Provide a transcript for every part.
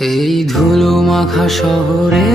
এই ধুলো মাখা শহরে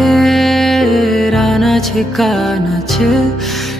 রান আছে, কান আছে,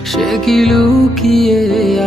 সে কি লুকিয়ে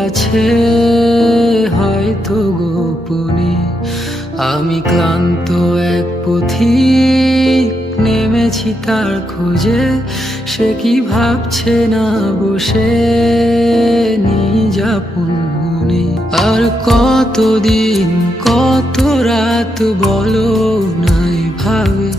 আছে? হয়তো গোপনে আমি ক্লান্ত এক পথিক, নেমেছি তার খোঁজে, সে কি ভাবছে না বসে? নিজাপন মনে। আর কতদিন, কত রাত বলো নাই ভাবে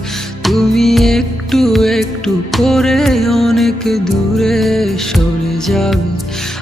তুমি একটু একটু করে অনেক দূরে সরে যাবে।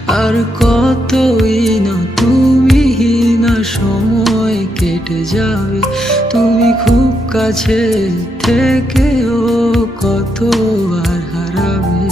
আর কতই না তুমি না সময় কেটে যাবে। তুমি খুব কাছে থেকেও কত আর হারাবে।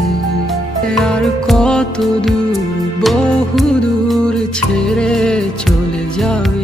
আর কত দূর, বহু দূর ছেড়ে চলে যাবে।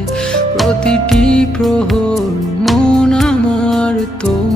প্রতিটি প্রহর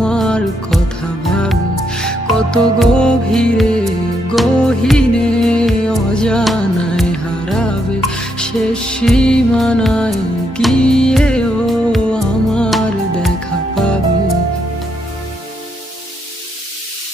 তোমার কথা ভাবি কত গভীরে গহীনে অজানায় হারাবে শেষ সীমানা।